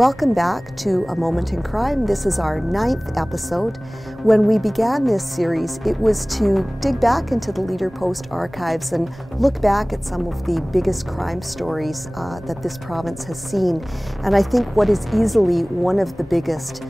Welcome back to A Moment in Crime. This is our ninth episode. When we began this series, it was to dig back into the Leader Post archives and look back at some of the biggest crime stories uh, that this province has seen. And I think what is easily one of the biggest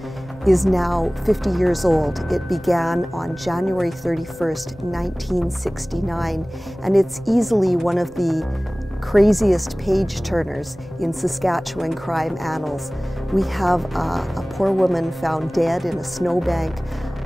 is now 50 years old. It began on January 31st, 1969, and it's easily one of the craziest page turners in Saskatchewan crime annals. We have uh, a poor woman found dead in a snowbank,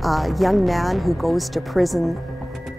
a young man who goes to prison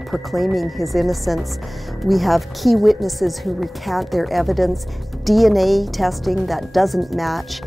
proclaiming his innocence. We have key witnesses who recant their evidence, DNA testing that doesn't match,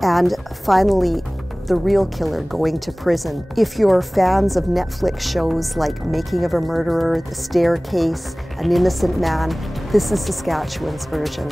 and finally, the real killer going to prison. If you're fans of Netflix shows like Making of a Murderer, The Staircase, An Innocent Man, this is Saskatchewan's version.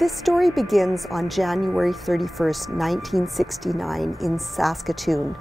This story begins on January 31st, 1969 in Saskatoon.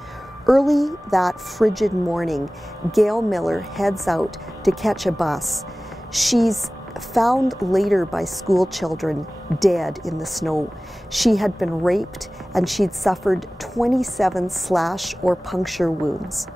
Early that frigid morning, Gail Miller heads out to catch a bus. She's found later by school children dead in the snow. She had been raped and she'd suffered 27 slash or puncture wounds.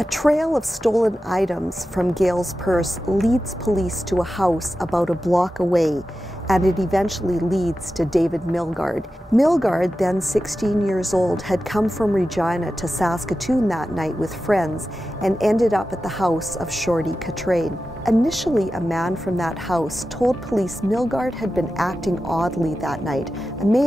A trail of stolen items from Gail's purse leads police to a house about a block away, and it eventually leads to David Milgaard. Milgaard, then 16 years old, had come from Regina to Saskatoon that night with friends and ended up at the house of Shorty Cadrain. Initially, a man from that house told police Milgaard had been acting oddly that night and may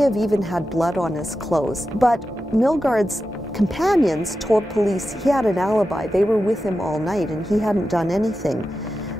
have even had blood on his clothes. But Milgaard's companions told police he had an alibi. They were with him all night and he hadn't done anything.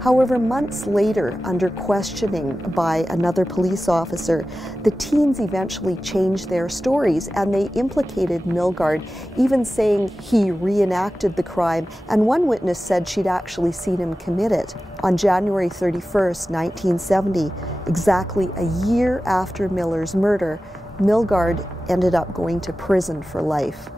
However, months later, under questioning by another police officer, the teens eventually changed their stories and they implicated Milgaard, even saying he reenacted the crime. And one witness said she'd actually seen him commit it. On January 31st, 1970, exactly a year after Miller's murder, Milgaard ended up going to prison for life.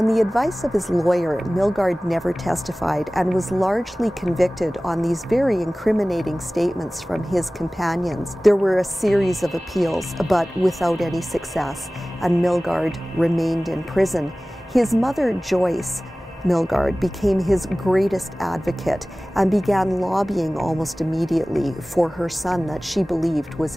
On the advice of his lawyer, Milgaard never testified and was largely convicted on these very incriminating statements from his companions. There were a series of appeals, but without any success, and Milgaard remained in prison. His mother, Joyce, Milgaard became his greatest advocate and began lobbying almost immediately for her son that she believed was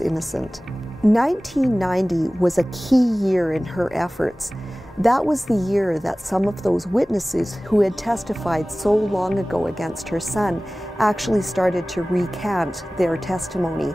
innocent. 1990 was a key year in her efforts. That was the year that some of those witnesses who had testified so long ago against her son actually started to recant their testimony.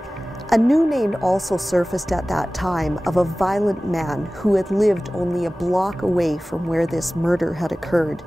A new name also surfaced at that time of a violent man who had lived only a block away from where this murder had occurred.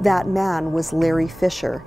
That man was Larry Fisher.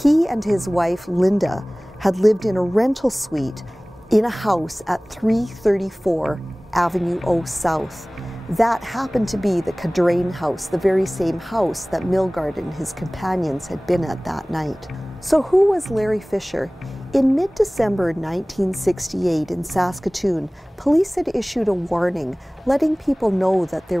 He and his wife, Linda, had lived in a rental suite in a house at 334 Avenue O South. That happened to be the Cadrain house, the very same house that Milgaard and his companions had been at that night. So who was Larry Fisher? In mid December 1968 in Saskatoon, police had issued a warning letting people know that there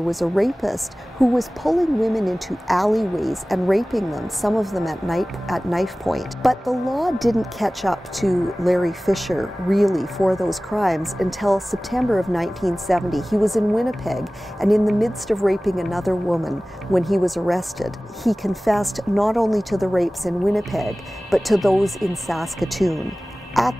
was a rapist who was pulling women into alleyways and raping them, some of them at night at knife point. But the law didn't catch up to Larry Fisher really for those crimes until September of 1970. He was in Winnipeg and in the midst of raping another woman when he was arrested. He confessed not only to the rapes in Winnipeg, but to those in Saskatoon. At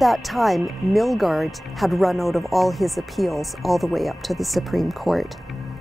that time, Milgaard had run out of all his appeals all the way up to the Supreme Court.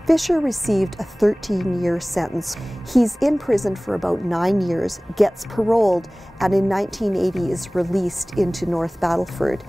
Fisher received a 13 year sentence. He's in prison for about nine years, gets paroled, and in 1980 is released into North Battleford.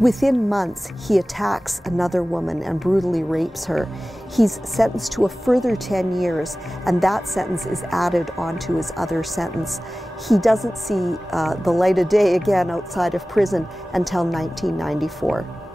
Within months, he attacks another woman and brutally rapes her. He's sentenced to a further 10 years, and that sentence is added onto his other sentence. He doesn't see uh, the light of day again outside of prison until 1994.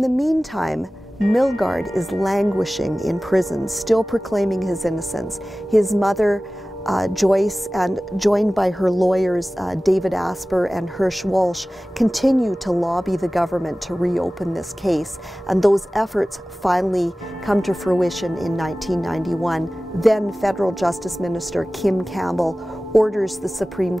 Meantime, Milgaard is languishing in prison, still proclaiming his innocence. His mother, uh, Joyce, and joined by her lawyers, uh, David Asper and Hersh Wolch, continue to lobby the government to reopen this case. And those efforts finally come to fruition in 1991. Then Federal Justice Minister Kim Campbell orders the Supreme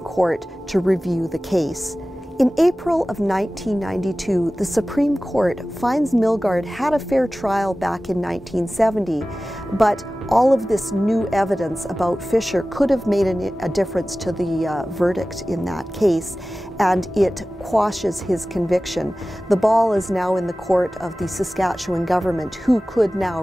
Court to review the case. In April of 1992, the Supreme Court finds Milgaard had a fair trial back in 1970, but all of this new evidence about Fisher could have made a difference to the uh, verdict in that case, and it quashes his conviction. The ball is now in the court of the Saskatchewan government, who could now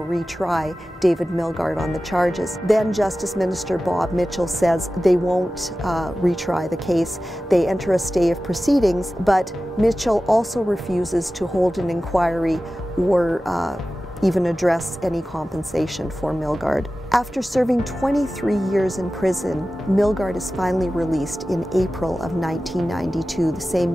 retry David Milgaard on the charges. Then Justice Minister Bob Mitchell says they won't uh, retry the case. They enter a stay of proceedings, but Mitchell also refuses to hold an inquiry or uh, even address any compensation for Milgaard. After serving 23 years in prison, Milgaard is finally released in April of 1992, the same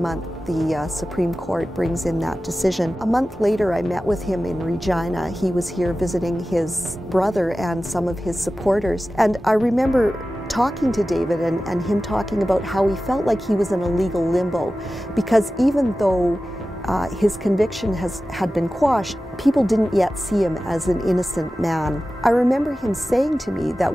month the uh, Supreme Court brings in that decision. A month later, I met with him in Regina. He was here visiting his brother and some of his supporters. And I remember talking to David and, and him talking about how he felt like he was in a legal limbo because even though uh, his conviction has had been quashed, people didn't yet see him as an innocent man. I remember him saying to me that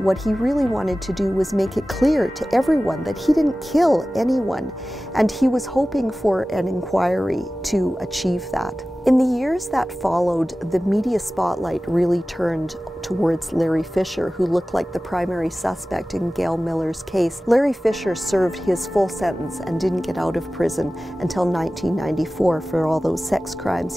what he really wanted to do was make it clear to everyone that he didn't kill anyone, and he was hoping for an inquiry to achieve that. In the years that followed, the media spotlight really turned towards Larry Fisher, who looked like the primary suspect in Gail Miller's case. Larry Fisher served his full sentence and didn't get out of prison until 1994 for all those sex crimes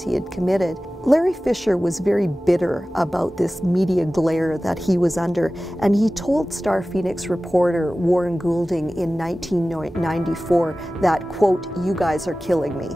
he had committed. Larry Fisher was very bitter about this media glare that he was under, and he told Star Phoenix reporter Warren Goulding in 1994 that, quote, you guys are killing me.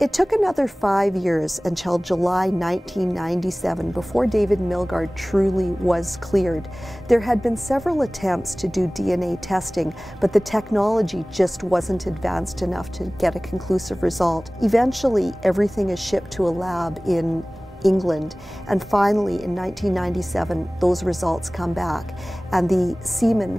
It took another five years until July 1997 before David Milgaard truly was cleared. There had been several attempts to do DNA testing, but the technology just wasn't advanced enough to get a conclusive result. Eventually, everything is shipped to a lab in England. And finally, in 1997, those results come back. And the semen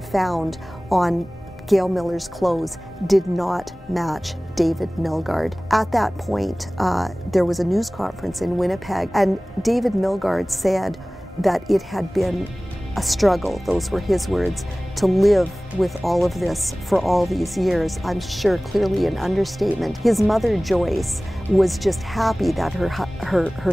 found on Gail Miller's clothes did not match David Milgaard. At that point, uh, there was a news conference in Winnipeg, and David Milgaard said that it had been a struggle, those were his words, to live with all of this for all these years. I'm sure clearly an understatement. His mother, Joyce, was just happy that her, her, her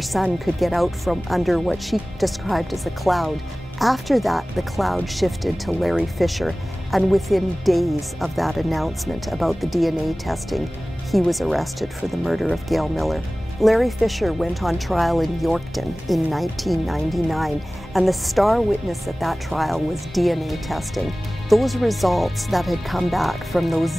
son could get out from under what she described as a cloud. After that, the cloud shifted to Larry Fisher, and within days of that announcement about the DNA testing, he was arrested for the murder of Gail Miller. Larry Fisher went on trial in Yorkton in 1999, and the star witness at that trial was DNA testing. Those results that had come back from those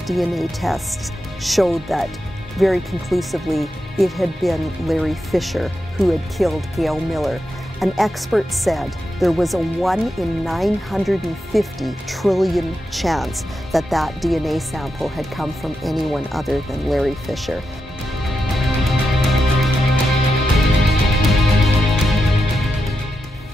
DNA tests showed that very conclusively it had been Larry Fisher who had killed Gail Miller. An expert said there was a 1 in 950 trillion chance that that DNA sample had come from anyone other than Larry Fisher.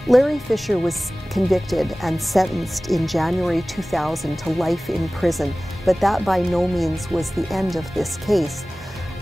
Larry Fisher was convicted and sentenced in January 2000 to life in prison, but that by no means was the end of this case.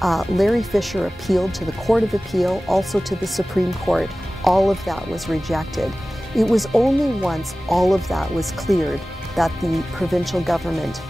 Uh, Larry Fisher appealed to the Court of Appeal, also to the Supreme Court. All of that was rejected. It was only once all of that was cleared that the provincial government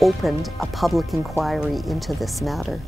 opened a public inquiry into this matter.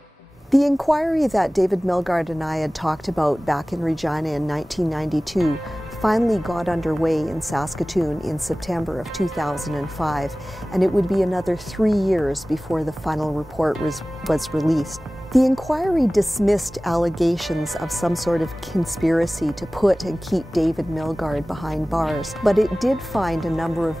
The inquiry that David Milgaard and I had talked about back in Regina in 1992 finally got underway in Saskatoon in September of 2005, and it would be another three years before the final report was, was released. The inquiry dismissed allegations of some sort of conspiracy to put and keep David Milgaard behind bars, but it did find a number of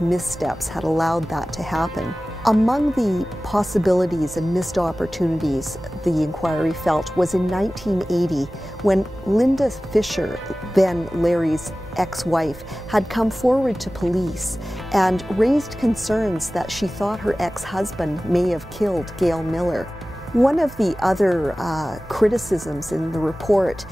missteps had allowed that to happen. Among the possibilities and missed opportunities the inquiry felt was in 1980 when Linda Fisher, then Larry's ex-wife, had come forward to police and raised concerns that she thought her ex-husband may have killed Gail Miller. One of the other uh, criticisms in the report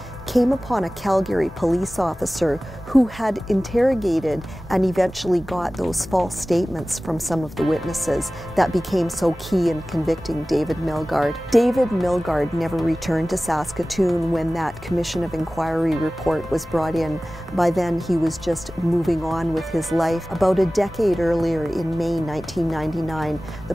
came upon a Calgary police officer who had interrogated and eventually got those false statements from some of the witnesses that became so key in convicting David Milgaard. David Milgaard never returned to Saskatoon when that Commission of Inquiry report was brought in. By then he was just moving on with his life. About a decade earlier in May 1999, the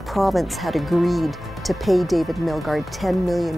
province had agreed to pay David Milgaard $10 million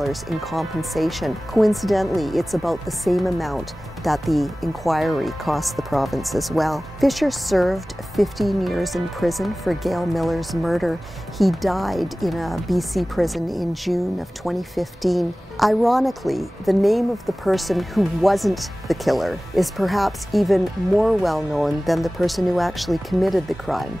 in compensation. Coincidentally, it's about the same amount that the inquiry cost the province as well. Fisher served 15 years in prison for Gail Miller's murder. He died in a BC prison in June of 2015. Ironically, the name of the person who wasn't the killer is perhaps even more well known than the person who actually committed the crime.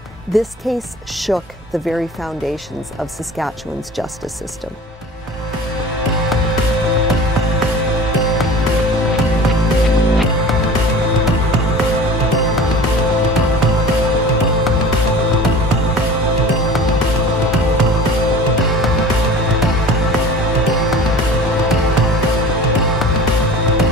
This case shook the very foundations of Saskatchewan's justice system.